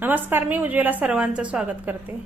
नमस्कार मी उज्ज्वला सर्वांचं स्वागत करते.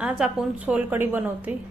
आज आपण सोलकढी बनवते.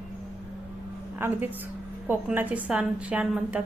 अगदीच कोकणाची सान शान म्हणतात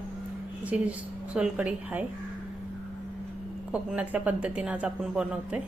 जी ही सोलकढी आहे. कोकणातल्या पद्धतीनं आज आपण बनवतोय.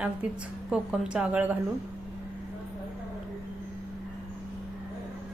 अगदीच कोकमचा आगळ घालून.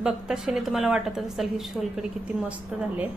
बघताशीने तुम्हाला वाटतच असेल ही सोलकढी किती मस्त झाली आहे.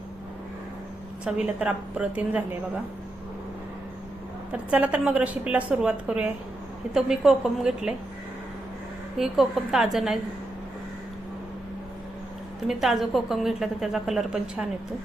चवीला तर अप्रतिम झाली आहे बघा. तर चला तर मग रेसिपीला सुरुवात करूया. इथं मी कोकम घेतलंय. ही कोकम ताजं नाही. तुम्ही ताजं कोकम घेतलं तर त्याचा कलर पण छान येतो.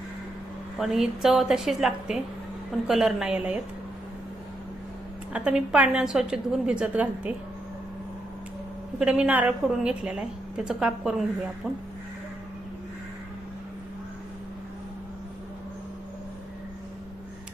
पण ही चव तशीच लागते पण कलर नाही यायला येत. आता मी पाण्यात स्वच्छ धुवून भिजत घालते. इकडे मी नारळ फोडून घेतलेला आहे. त्याचं काप करून घेऊया आपण.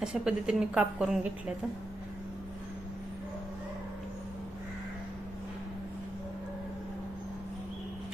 अशा पद्धतीने मी काप करून घेतले तर.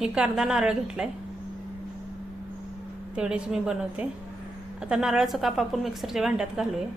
एक अर्धा नारळ घेतलाय. तेवढेच मी बनवते. आता नारळाचं काप आपण मिक्सरच्या भांड्यात घालूया.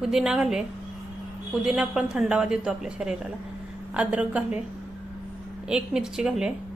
पुदिना घालूया. पुदिना पण थंडावा देतो आपल्या शरीराला. अद्रक घालूया. एक मिरची घालूया.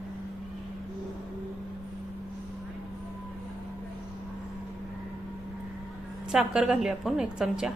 साखर घालूया आपण एक चमचा.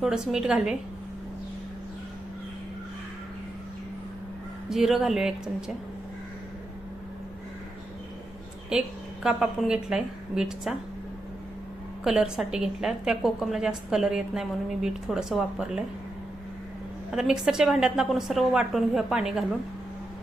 थोडंसं मीठ घालूया. जिरं घालूया एक चमचा. एक काप आपण घेतला आहे बीटचा. कलरसाठी घेतला आहे त्या कोकमला जास्त कलर येत नाही म्हणून मी बीट थोडंसं वापरलं आहे आता मिक्सरच्या भांड्यातनं आपण सर्व वाटून घेऊया पाणी घालून.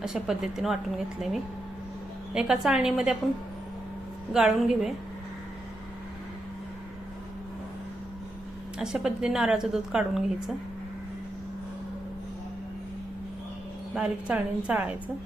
अशा पद्धतीनं वाटून घेतलं आहे मी. एका चाळणीमध्ये आपण गाळून घेऊया. अशा पद्धतीने नारळाचं दूध काढून घ्यायचं. बारीक चाळणीने चाळायचं.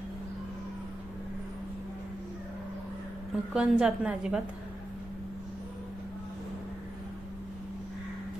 कण जात ना अजिबात.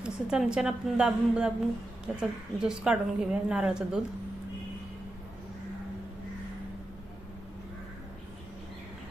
असं चमच्यानं आपण दाबून दाबून त्याचा ज्यूस काढून घेऊया नारळाचं दूध.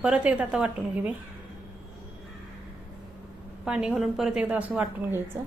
परत एकदा आता वाटून घेऊया. पाणी घालून परत एकदा असं वाटून घ्यायचं.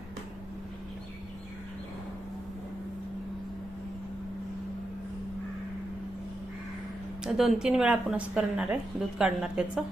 दोन तीन वेळा आपण असं करणार आहे. दूध काढणार त्याचं.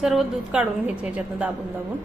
सर्व दूध काढून घ्यायचं याच्यातनं दाबून दाबून.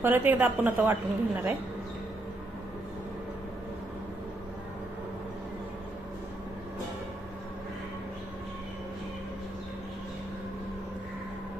परत एकदा आपण आता वाटून घेणार आहे.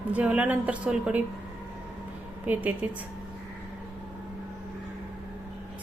जेवल्यानंतर सोलकडी पेते तीच.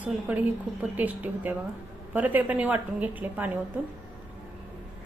सोलकडी ही खूप टेस्टी होते बघा. परत एकदा मी वाटून घेतले पाणी ओतून.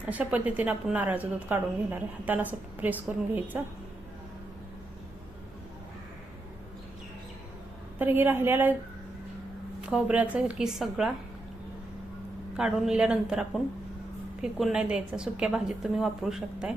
अशा पद्धतीने आपण नारळाचं दूध काढून घेणार आहे. हाताला असं प्रेस करून घ्यायचं. तर ही राहिलेला खोबऱ्याचा किस सगळा काढून दिल्यानंतर आपण फेकून नाही द्यायचं. सुक्या भाजीत तुम्ही वापरू शकताय.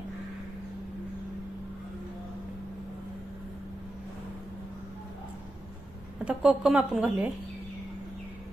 आता कोकम आपण घालूया.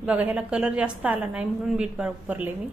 बघा ह्याला कलर जास्त आला नाही म्हणून बीट वापरले मी.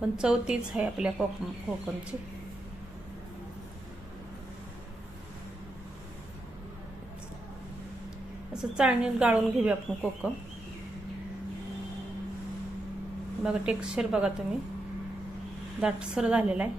पण चव तीच आहे आपल्या कोकम कोकमची. असं चाळणीत गाळून घेऊया आपण कोकम. बघा टेक्स्चर बघा तुम्ही. दाटसर झालेला आहे.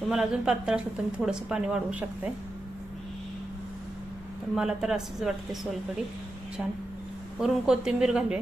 तुम्हाला अजून पातळ असलं तुम्ही थोडंसं पाणी वाढवू शकताय. मला तर असंच वाटते सोलकडी छान. वरून कोथिंबीर घालूया.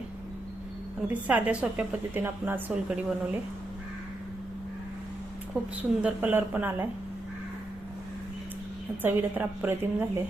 अगदी साध्या सोप्या पद्धतीने आपण आज सोलकडी बनवली. खूप सुंदर कलर पण आलाय. चवीला तर अप्रतिम झाले.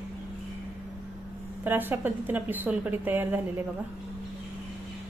तर अशा पद्धतीने आपली सोलकडी तयार झालेली आहे बघा.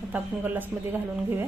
आता आपण गलासमध्ये घालून घेऊया.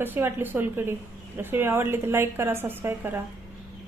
कशी वाटली सोलकडी जशी आवडली तर लाईक करा सबस्क्राईब करा.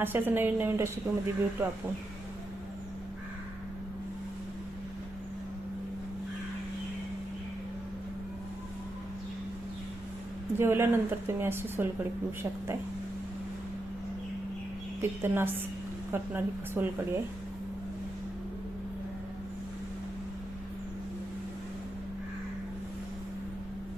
अशाच नवीन नवीन रेसिपीमध्ये भेटू आपण. जेवल्यानंतर तुम्ही अशी सोलकडी पिऊ शकताय. पित्तनाश करणारी सोलकडी आहे.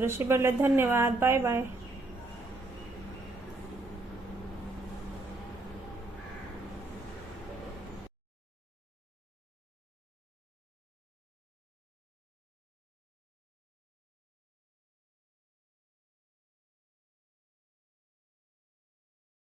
ऋषी धन्यवाद बाय बाय